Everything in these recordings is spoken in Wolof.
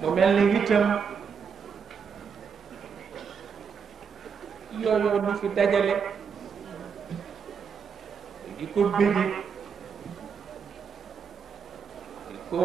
mu mel ni itam yooyu nu fi dajale di ko bëgge di ko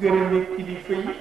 gërëme kilifa yi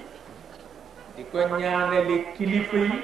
di ko ñaanale kilifa yi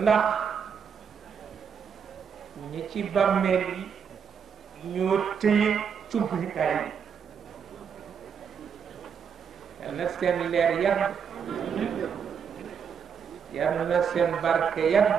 ndax ñi ci bàmmeel yi ñoo tëye cubbikaay yi yal na seen leer yàgg yal na seen barke yàgg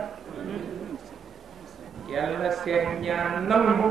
yal na seen ñaan nangu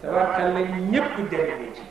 tabarkal la ñépp dellu ci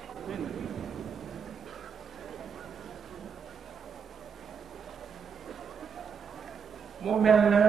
mu mel na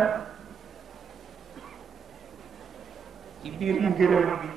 ci biir ngërëm bi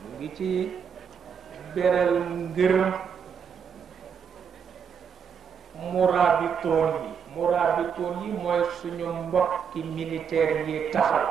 mu ngi ci beral ngërëm muraabitoon yi muraabitoon yi mooy suñu mbokki militaire yi taxaw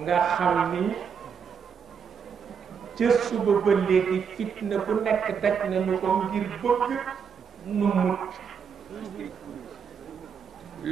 nga xam ni ca suba ba léegi fitna bu nekk daj nañu ko ngir bëgg nu mucc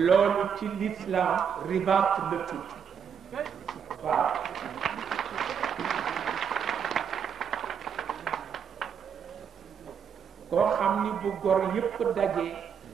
loolu ci lislaam ribaat la tudd waaw koo xam ni bu gor yépp dajee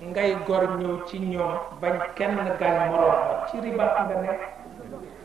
ngay gor ñëw ci ñoom bañ kenn gaañ moroom ci ribaat nga nekk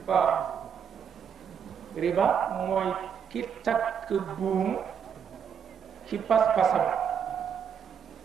waaw riba mooy ki takk buum ci pas-pasam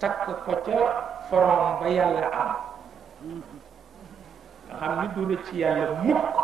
takk ko ca forom ba yàlla am nga xam ni duna ci yàlla mukk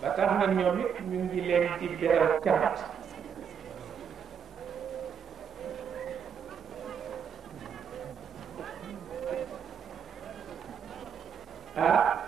ba tax na ñoom it ñu ngi leen di beral cant ah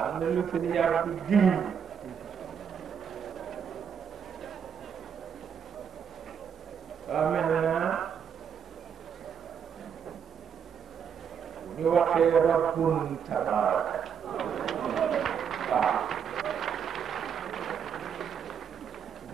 am na lu sëñ yàlla ko jiw waaw maintenant ñu waxee rabbun tabaraka waaw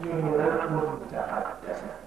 ñu ne rabbun tabaraka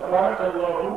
tabarakallahu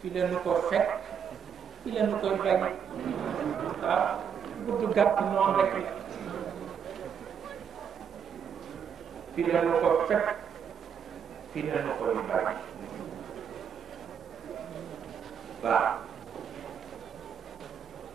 fi leen ko fekk fi leen koy bañ waaw gudd gàtt noonu rek la fi leen ko fekk fi leen koy bañ waaw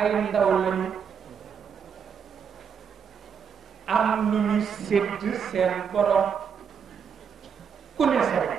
ay ndaw lañu am lu ñu sédd seen borom ku ne seen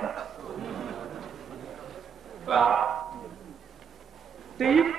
waaw te it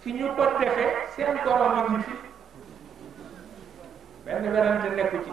fi ñu ko defe seen borom a ngi fi benn werante nekku ci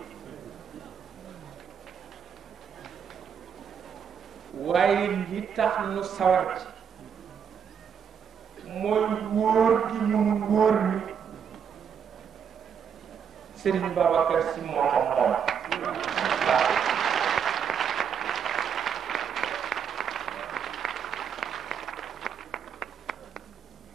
waaye li tax nu sawar ci mooy wóor gi mu wóor ni Serigne Babacar Sy moo xam moom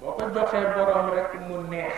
boo ko joxee borom rek mu neex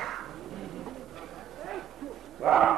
waaw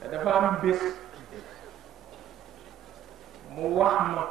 te dafa am bés mu wax ma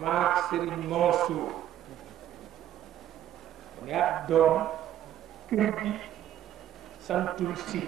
maak sëriñ Mansour ne ab doom kër gi santul si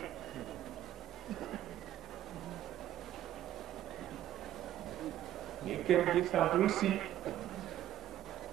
ni kër gi santul si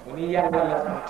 mu ni yàlla la sant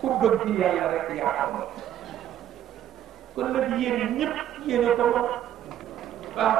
ku bëgg yàlla rek yaa xam na kon nag yéen ñëpp yéen a ko wax waaw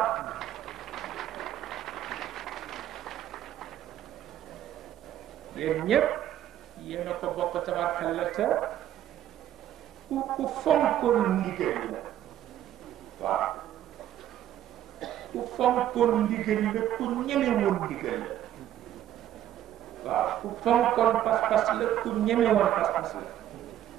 yéen ñëpp yéen a ko bokk tabarkalla te ku ku fonkoon ndigal yi la waaw ku fonkoon ndigal yi la ku ñemewoon ndigal la waaw ku fonkoon pas-pas la ku ñemewoon pas-pas la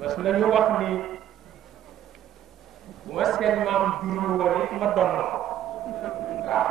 parce que nañu wax ni bu ma seen maam jurul woon it ma doon na ko waaw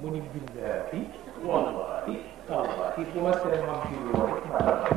mu ni billaahi wallaahi tallaahi bu ma seen maam jurul woon it ma doon na ko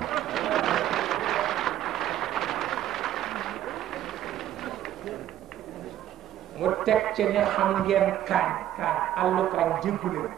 mu teg ca ne xam ngeen kaan kaan àllu kaan jéggu leen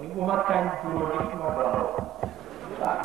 ni bu ma kañ juróom yi ma borom waaw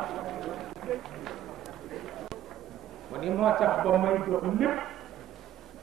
mu ni moo tax ba may jox lépp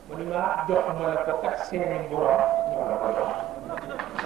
mu ni ma jox ma la ko kat seeni borom ñoo la ko jox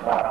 waaw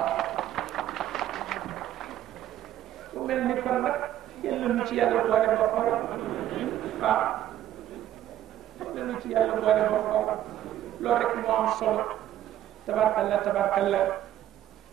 ku mel ni kon nag yàlla nu ci yàlla boole ba faw waaw yàlla nu ci yàlla boole ba faw loolu rek moo am solo tabarkalla tabarkalla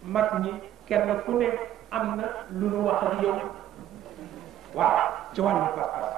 mag ñi kenn ku ne am na lu nu wax ak yow waaw ci wàllu pas-pas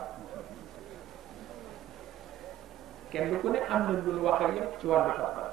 kenn ku ne am na lu nu wax ak yow ci wàllu pas-pas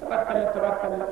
tabarkalla tabarkalla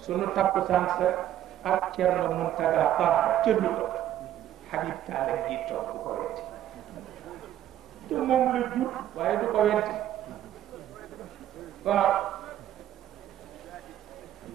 sunu takku saan sa ak Cerno Muntaga Paa ca Louga Habib Taala gi toog du ko wetti te moom la jur waaye du ko wetti waaw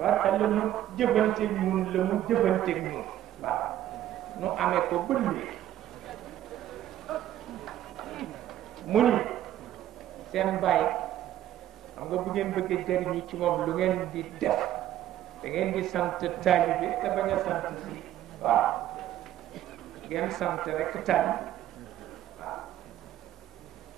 waaw la mu jëfanteeg ñun la mu jëfanteeg ñun waaw nu amee ko ba léegi mu ni seen bàyyi xam nga bu ngeen bëggee jariñu ci moom lu ngeen di def da ngeen di sant taalibe te bañ a sant si waaw ngeen sant rek taalibe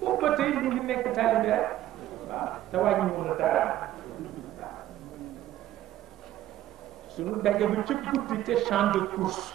boobu ba tey ñu ngi nekk taalibe rek waaw te wàññi mu la dara suñu daje ba ci guddi ca champ de course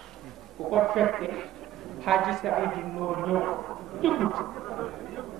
ku ko fekkee xaaji Saïd moo ñëw ci guddi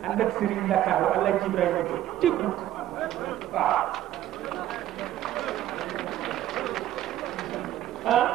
ànd ak Serigne Ndakaaru Alaaji Ibrahima Jóob ci guddi waaw ah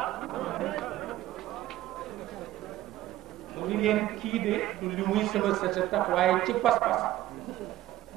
mu ngi leen kii de du li muy sama sëta tax waaye ci pas-pas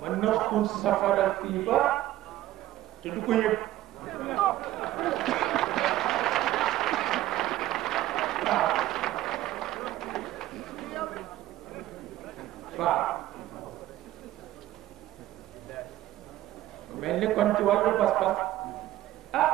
man na xul safara fii ba te du ko yëg waaw mel ni kon ci wàllu pas-pas ah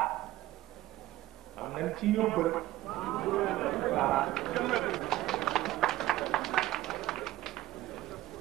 am nañ ci yóbbal waaw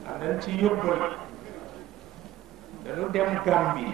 am nañ ci yóbbal dañu dem Gàmbi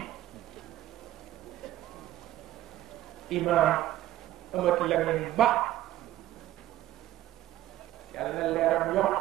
imaam Amat Lamin Ba yàlla leeram yokk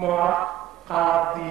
moo xaadi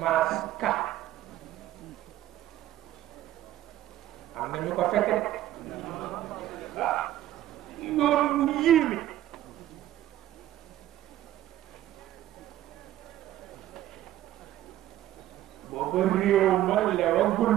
maska am na ñu ko fekke loolu mu yéeme booba réew ma lewagul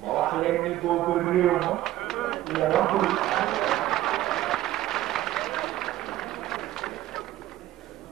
ma wax leen ni booba réew ma lewagul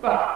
waaw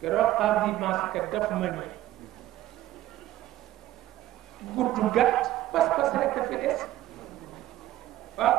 keroog xaadi maska daf ma ni gudd gàtt pas-pas rekk fi des waaw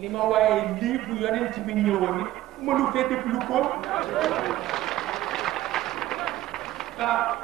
li ma waaye lii bu yonent bi ñëwoon ni mënu fee def lu ko waaw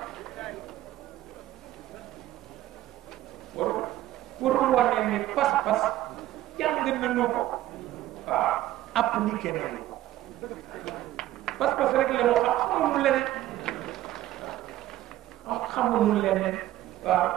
warul warul wane ni pas-pas jàng nañu ko waaw appliqué nañu ko pas-pas rek la moo xam xamuñu leneen waaw xamuñu leneen waaw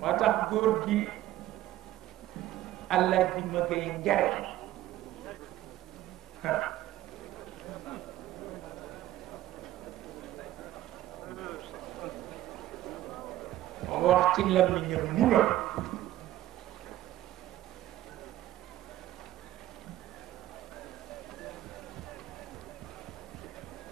moo tax góor gi allah ji ma koy njare wax ci làmmiñam ni ma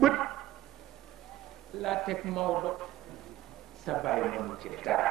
bët laa teg Maodo sa bàyyi mënul ci dara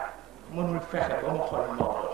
mënul fexe ba mu xool Maodo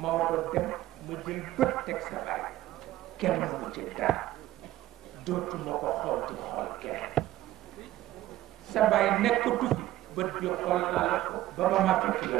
ma war a dem ma jël bët teg sa baay kenn mu ci dara dootuma ko xool di xool kenn sa baay nekkatu fi bët bi xool naa la ko ba ma màgg ci la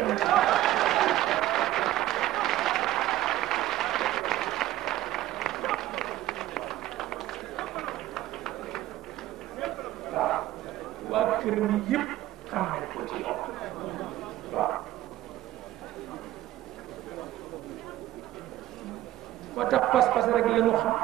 moo tax pas-pas rek la ñu xam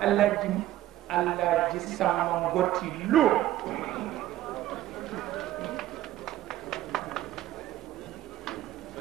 allah ji allah ji sama ngotti lu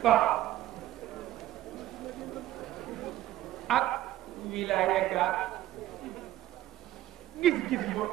waaw ak wilaaya ga gis-gis ba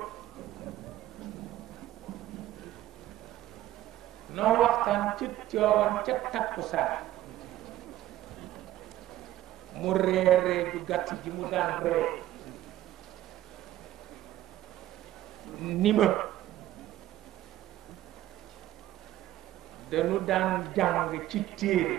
noo waxtaan ci coowan ca takkusaan mu reeree ju gàtt ji mu daan ree ni ma dañu daan jàng ci téere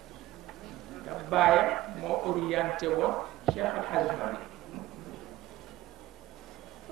te bàyyam moo orienté woon Cheikh Al Hadj Malick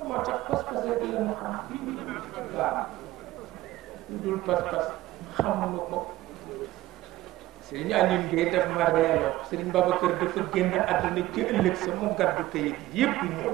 moo tax pas-pas rek la ñu xam waaw lu dul pas-pas xamuñu ko Serigne Aline Gueye daf ma reeloo Serigne Babacar dafa génn àdduna ci ëllëg sa mu gàddu kayit yépp ñëw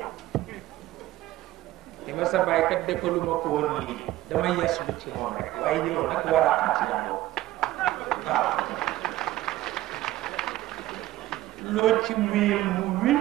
li ma sa bàyyi kat dëkkalu ma ko woon lii damay yees lu ci moom rek waaye yow nag war a am ci la boobu waaw loo ci wéyal mu wéy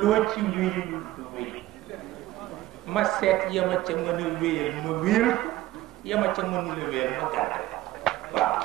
loo ci wéyalul du wéy ma seet yama ca mën a wéyal ma wéyal ko yama ca mënul a wéyal ma gàttal waaw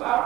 waaw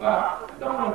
waaw donc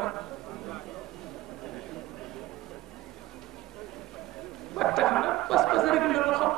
ba tax na parce que rek la ñu xam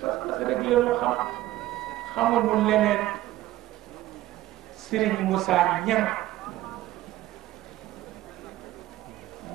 parce que rek la ñu xam xamuñu leneen Serigne Moussa Niang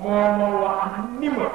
moo ma wax ni ma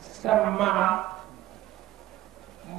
sa maam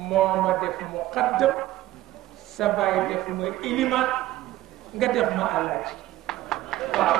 moo ma def muqaddam sa baay def ma iliman nga def ma alaaji waaw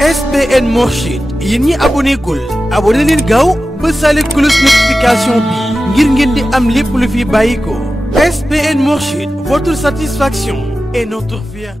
SBN Mourchid yéen ñi abonné gul abonné leen gaaw ba sale cloche notification bi ngir ngeen di am lépp lu fi bàyyi ko SBN Mourchid votre satisfaction est notre fierté